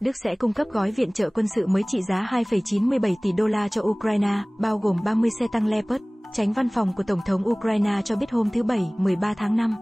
Đức sẽ cung cấp gói viện trợ quân sự mới trị giá 2,97 tỷ đô la cho Ukraine, bao gồm 30 xe tăng Leopard. Tránh văn phòng của Tổng thống Ukraine cho biết hôm thứ Bảy, 13 tháng 5.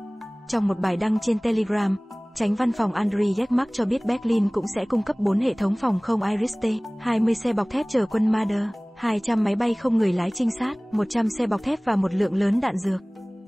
Trong một bài đăng trên Telegram, Tránh văn phòng Andriy Yermak cho biết Berlin cũng sẽ cung cấp 4 hệ thống phòng không Iris-T, 20 xe bọc thép chở quân Marder, 200 máy bay không người lái trinh sát, 100 xe bọc thép và một lượng lớn đạn dược.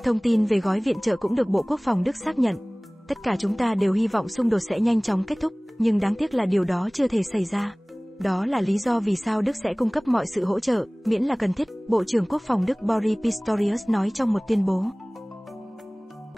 Thông tin về gói viện trợ cũng được Bộ Quốc phòng Đức xác nhận. Tất cả chúng ta đều hy vọng xung đột sẽ nhanh chóng kết thúc, nhưng đáng tiếc là điều đó chưa thể xảy ra. Đó là lý do vì sao Đức sẽ cung cấp mọi sự hỗ trợ, miễn là cần thiết, Bộ trưởng Quốc phòng Đức Boris Pistorius nói trong một tuyên bố.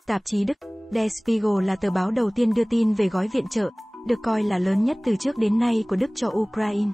Tạp chí Đức Der Spiegel là tờ báo đầu tiên đưa tin về gói viện trợ, được coi là lớn nhất từ trước đến nay của Đức cho Ukraine.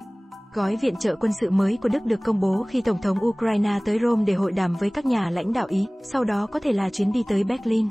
Gói viện trợ quân sự mới của Đức được công bố khi Tổng thống Ukraine tới Rome để hội đàm với các nhà lãnh đạo Ý, sau đó có thể là chuyến đi tới Berlin.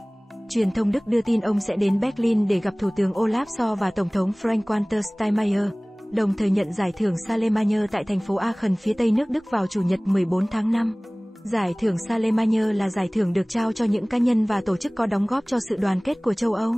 Truyền thông Đức đưa tin ông sẽ đến Berlin để gặp Thủ tướng Olaf Scholz và Tổng thống Frank-Walter Steinmeier, đồng thời nhận giải thưởng Salemanier tại thành phố Aachen phía tây nước Đức vào Chủ nhật 14 tháng 5. Giải thưởng Salemanier là giải thưởng được trao cho những cá nhân và tổ chức có đóng góp cho sự đoàn kết của châu Âu.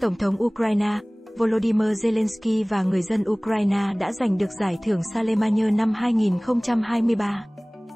Tổng thống Ukraine, Volodymyr Zelensky và người dân Ukraine đã giành được giải thưởng Salemanier năm 2023.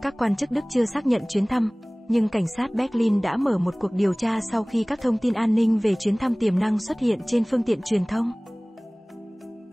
Các quan chức Đức chưa xác nhận chuyến thăm, nhưng cảnh sát Berlin đã mở một cuộc điều tra sau khi các thông tin an ninh về chuyến thăm tiềm năng xuất hiện trên phương tiện truyền thông.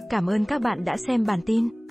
Cảm ơn các bạn đã xem bản tin.